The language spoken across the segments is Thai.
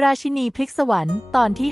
ราชินีพลิกสวรรค์ตอนที่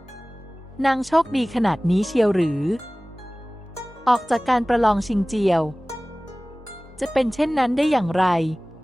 58 นางโชคดีขนาดนี้เชียวหรือ ออกจากการประลองชิงเจียว จะเป็นเช่นนั้นได้อย่างไร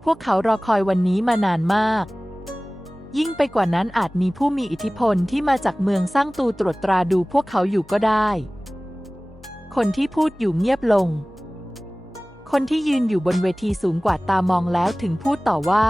พวกเขารอคอยวันนี้มานานมาก ยิ่งไปกว่านั้นอาจมีผู้มีอิทธิพลที่มาจากเมืองสร้างตูตรวจตราดูพวกเขาอยู่ก็ได้ คนที่พูดอยู่เงียบลง คนที่ยืนอยู่บนเวทีสูงกว่าตามองแล้วถึงพูดต่อว่า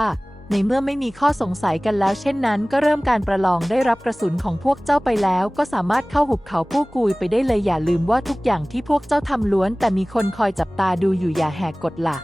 ในเมื่อไม่มีข้อสงสัยกันแล้ว เช่นนั้น ก็เริ่มการประลองได้รับกระสุนของพวกเจ้าไปแล้ว ก็สามารถเข้าหุบเขาผู้กุยไปได้เลยอย่าลืมว่าทุกอย่างที่พวกเจ้าทำล้วน แต่มีคนคอยจับตาดูอยู่อย่าแหกกฎหลัก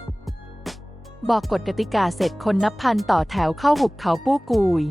บอกกฎกติกาเสร็จคนนับพันต่อแถวเข้าหุบเขาปู้กุย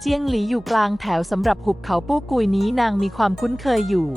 เจียงหลีอยู่กลางแถวสำหรับหุบเขาปู้กุยนี้นางมีความคุ้นเคยอยู่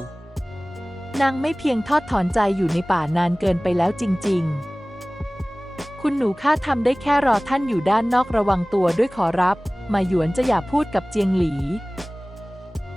นางไม่เพียงทอดถอนใจอยู่ในป่านานเกินไปแล้วจริง ๆ คุณหนูข้าทำได้แค่รอท่านอยู่ด้านนอกระวังตัวด้วยขอรับ มาหยวนจะอย่าพูดกับเจียงหลี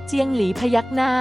เจียงหลีพยักหน้า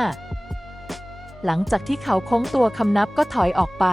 หลังจากที่เขาโค้งตัวคำนับก็ถอยออกไป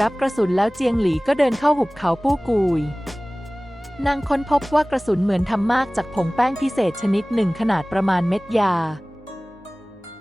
รับกระสุนแล้วเจียงหลีก็เดินเข้าหุบเขาปู้กุยนางค้นพบว่ากระสุนเหมือนทำมากจากผงแป้งพิเศษชนิดหนึ่งขนาดประมาณเม็ดยา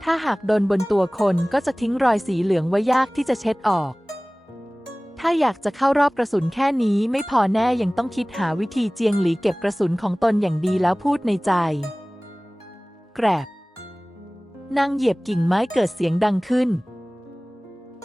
ถ้าหากโดนบนตัวคนก็จะทิ้งรอยสีเหลืองไว้ยากที่จะเช็ดออก ถ้าอยากจะเข้ารอบกระสุนแค่นี้ไม่พอแน่ยังต้องคิดหาวิธีเจียงหลีเก็บกระสุนของตนอย่างดีแล้วพูดในใจ แกรบนางเหยียบกิ่งไม้เกิดเสียงดังขึ้น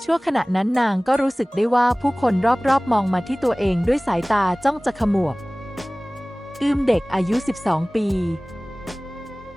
ชั่วขณะนั้นนางก็รู้สึกได้ว่าผู้คนรอบๆมองมาที่ตัวเองด้วยสายตาจ้องจะขมวบ อืมเด็กอายุ 12 ปี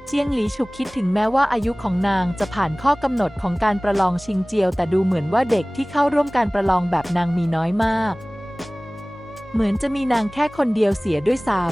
เจียงหลีฉุกคิดถึงแม้ว่าอายุของนางจะผ่านข้อกำหนดของการประลองชิงเจียว แต่ดูเหมือนว่าเด็กที่เข้าร่วมการประลองแบบนางมีน้อยมาก เหมือนจะมีนางแค่คนเดียวเสียด้วยซ้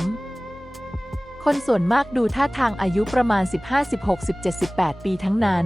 ำคนส่วนมากดูท่าทางอายุประมาณ 15 16 17 18 ปีทั้งนั้น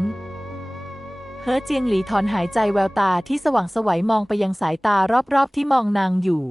เฮอเจียงหลีถอนหายใจแววตาที่สว่างสวัยมองไปยังสายตารอบๆที่มองนางอยู่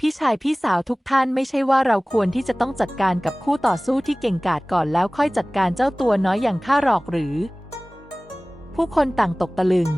พี่ชายพี่สาวทุกท่านไม่ใช่ว่าเราควรที่จะต้องจัดการกับคู่ต่อสู้ที่เก่งกาจก่อนแล้วค่อยจัดการเจ้าตัวน้อยอย่างข้าหรอกหรือ ผู้คนต่างตกตะลึง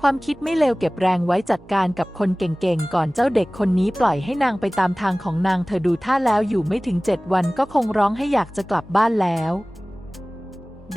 ความคิดไม่เลวเก็บแรงไว้จัดการกับคนเก่งๆก่อนเจ้าเด็กคนนี้ปล่อยให้นางไปตามทางของนางเธอดูท่าแล้วอยู่ไม่ถึงเจ็ดวันก็คงร้องให้อยากจะกลับบ้านแล้ว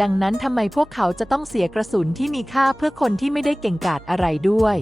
ดังนั้นทำไมพวกเขาจะต้องเสียกระสุนที่มีค่าเพื่อคนที่ไม่ได้เก่งกาจอะไรด้วย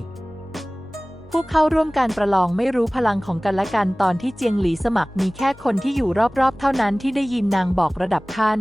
ผู้เข้าร่วมการประลองไม่รู้พลังของกันและกันตอนที่เจียงหลีสมัครมีแค่คนที่อยู่รอบๆ เท่านั้นที่ได้ยินนางบอกระดับขั้น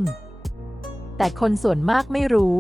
แต่คนส่วนมากไม่รู้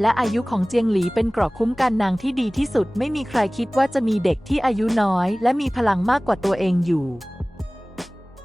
และอายุของเจียงหลีเป็นเกราะคุ้มกันนางที่ดีที่สุดไม่มีใครคิดว่าจะมีเด็กที่อายุน้อย และมีพลังมากกว่าตัวเองอยู่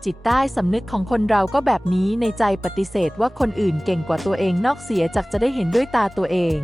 จิตใต้สำนึกของคนเราก็แบบนี้ในใจปฏิเสธว่าคนอื่นเก่งกว่าตัวเองนอกเสียจากจะได้เห็นด้วยตาตัวเอง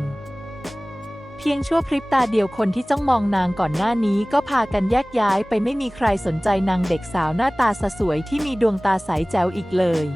เพียงชั่วพริบตาเดียวคนที่จ้องมองนางก่อนหน้านี้ก็พากันแยกย้ายไปไม่มีใครสนใจนางเด็กสาวหน้าตาสสวยที่มีดวงตาใสแจ๋วอีกเลย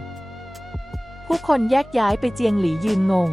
ผู้คนแยกย้ายไปเจียงหลียืนงง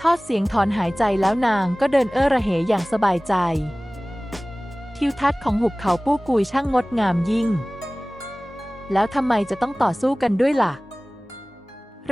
ทอดเสียงถอนหายใจแล้วนางก็เดินเอ้อระเหยอย่างสบายใจ ทิวทัศน์ของหุบเขาปู้กุยช่างงดงามยิ่ง แล้วทำไมจะต้องต่อสู้กันด้วยล่ะ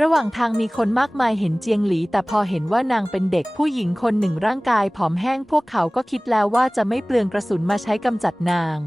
ระหว่างทางมีคนมากมายเห็นเจียงหลี แต่พอเห็นว่านางเป็นเด็กผู้หญิงคนหนึ่งร่างกายผอมแห้งพวกเขาก็คิดแล้วว่าจะไม่เปลืองกระสุนมาใช้กำจัดนาง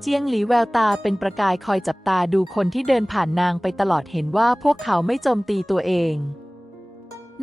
เจียงหลีแววตาเป็นประกายคอยจับตาดูคนที่เดินผ่านนางไปตลอดเห็นว่าพวกเขาไม่โจมตีตัวเอง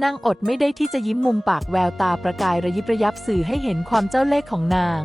นางอดไม่ได้ที่จะยิ้มมุมปากแววตาประกายระยิบระยับสื่อให้เห็นความเจ้าเล่ห์ของนาง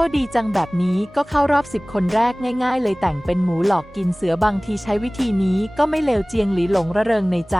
ทษดีจังแบบนี้ก็เข้ารอบสิบคนแรกง่ายๆ เลยแต่งเป็นหมูหลอกกินเสือบางทีใช้วิธีนี้ก็ไม่เลวเจียงหลีหลงระเริงในใจ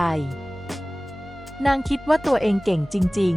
นางคิดว่าตัวเองเก่งจริง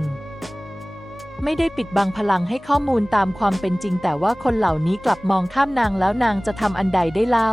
ๆ ไม่ได้ปิดบังพลังให้ข้อมูลตามความเป็นจริง แต่ว่าคนเหล่านี้กลับมองข้ามนางแล้วนางจะทำอันใดได้เล่า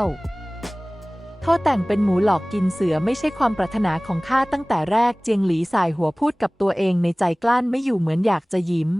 โทษแต่งเป็นหมูหลอกกินเสือไม่ใช่ความปรารถนาของข้าตั้งแต่แรกเจียงหลีสายหัวพูดกับตัวเองในใจกลั้นไม่อยู่เหมือนอยากจะยิ้ม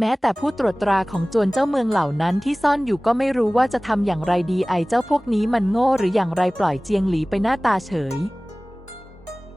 แม้แต่ผู้ตรวจตราของจวนเจ้าเมืองเหล่านั้นที่ซ่อนอยู่ก็ไม่รู้ว่าจะทำอย่างไรดีไอเจ้าพวกนี้มันโง่หรืออย่างไรปล่อยเจียงหลีไปหน้าตาเฉย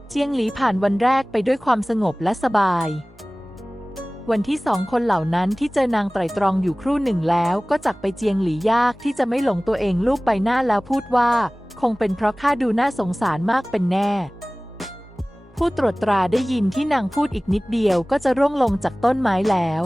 เจียงหลีผ่านวันแรกไปด้วยความสงบและสบาย วันที่สองคนเหล่านั้นที่เจอนางไตรตรองอยู่ครู่หนึ่งแล้วก็จักไปเจียงหลียากที่จะไม่หลงตัวเองลูบใบหน้าแล้วพูดว่า คงเป็นเพราะข้าดูน่าสงสารมากเป็นแน่ผู้ตรวจตราได้ยินที่นางพูดอีกนิดเดียวก็จะร่วงลงจากต้นไม้แล้ว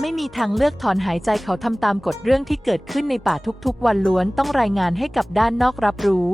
ไม่มีทางเลือกถอนหายใจเขาทำตามกฎเรื่องที่เกิดขึ้นในป่าทุกๆ วันล้วนต้องรายงานให้กับด้านนอกรับรู้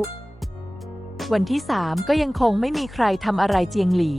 วันที่สามก็ยังคงไม่มีใครทำอะไรเจียงหลี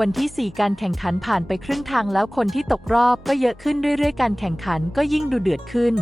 วันที่ 4 การแข่งขันผ่านไปครึ่งทางแล้วคนที่ตกรอบก็เยอะขึ้นเรื่อยๆ การแข่งขันก็ยิ่งดูเดือดขึ้น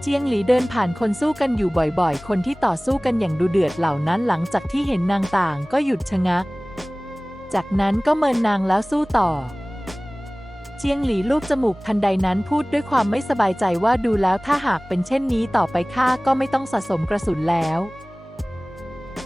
เจียงหลีเดินผ่านคนสู้กันอยู่บ่อยๆ คนที่ต่อสู้กันอย่างดูเดือดเหล่านั้นหลังจากที่เห็นนางต่างก็หยุดชะงัก จากนั้นก็เมินนางแล้วสู้ต่อ เจียงหลีลูบจมูกทันใดนั้นพูดด้วยความไม่สบายใจว่าดูแล้วถ้าหากเป็นเช่นนี้ต่อไปข้าก็ไม่ต้องสะสมกระสุนแล้ว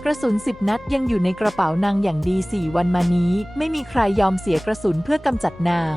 กระสุนสิบนัดยังอยู่ในกระเป๋านางอย่างดีสี่วันมานี้ ไม่มีใครยอมเสียกระสุนเพื่อกำจัดนาง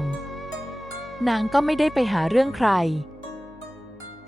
นางก็ไม่ได้ไปหาเรื่องใคร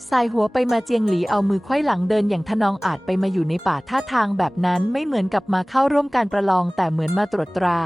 สายหัวไปมาเจียงหลีเอามือไขว้หลังเดินอย่างทนองอาจไปมาอยู่ในป่าท่าทางแบบนั้นไม่เหมือนกับมาเข้าร่วมการประลองแต่เหมือนมาตรวจตรา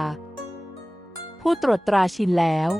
ผู้ตรวจตราชินแล้ว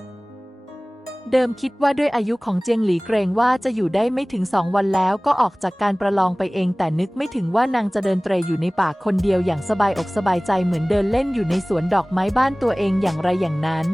เดิมคิดว่าด้วยอายุของเจียงหลีเกรงว่าจะอยู่ได้ไม่ถึงสองวันแล้วก็ออกจากการประลองไปเอง แต่นึกไม่ถึงว่านางจะเดินเตรอยู่ในป่าคนเดียวอย่างสบายอกสบายใจเหมือนเดินเล่นอยู่ในสวนดอกไม้บ้านตัวเองอย่างไรอย่างนั้น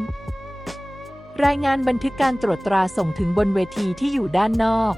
รายงานบันทึกการตรวจตราส่งถึงบนเวทีที่อยู่ด้านนอก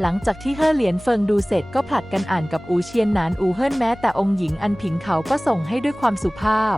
หลังจากที่เฮ่อเหลียนเฟิงดูเสร็จก็ผลัดกันอ่านกับอูเชียนหนานอูเฮิ่นแม้แต่องค์หญิงอันผิงเขาก็ส่งให้ด้วยความสุภาพ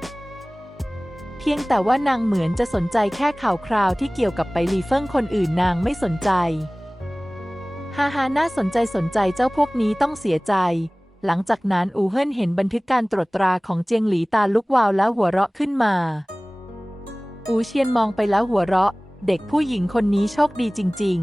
เพียงแต่ว่านางเหมือนจะสนใจแค่ข่าวคราวที่เกี่ยวกับไปลีเฟิงคนอื่นนางไม่สนใจฮาฮาน่าสนใจสนใจเจ้าพวกนี้ต้องเสียใจ หลังจากนั้นอูเฮิ่นเห็นบันทึกการตรวจตราของเจียงหลีตาลุกวาวแล้วหัวเราะขึ้นมา อูเชียนมองไปแล้วหัวเราะ เด็กผู้หญิงคนนี้โชคดีจริง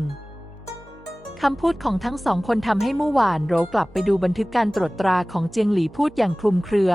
ๆคำพูดของทั้งสองคนทำให้มู่หวานโรกลับไปดูบันทึกการตรวจตราของเจียงหลีพูดอย่างคลุมเครือ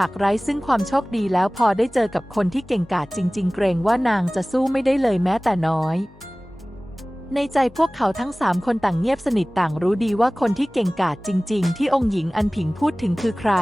หากไร้ซึ่งความโชคดีแล้วพอได้เจอกับคนที่เก่งกาจจริง ๆ เกรงว่านางจะสู้ไม่ได้เลยแม้แต่น้อย ในใจพวกเขาทั้งสามคนต่างเงียบสนิทต่างรู้ดีว่าคนที่เก่งกาจจริง ๆ ที่องค์หญิงอันผิงพูดถึงคือใคร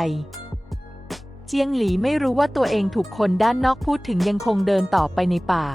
เจียงหลีไม่รู้ว่าตัวเองถูกคนด้านนอกพูดถึงยังคงเดินต่อไปในป่า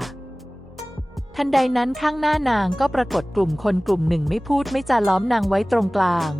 ทันใดนั้นข้างหน้านางก็ปรากฏกลุ่มคนกลุ่มหนึ่งไม่พูดไม่จาล้อมนางไว้ตรงกลาง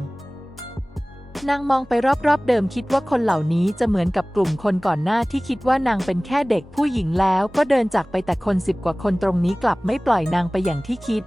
นางมองไปรอบๆเดิมคิดว่าคนเหล่านี้จะเหมือนกับกลุ่มคนก่อนหน้าที่คิดว่านางเป็นแค่เด็กผู้หญิงแล้วก็เดินจากไปแต่คนสิบกว่าคนตรงนี้กลับไม่ปล่อยนางไปอย่างที่คิด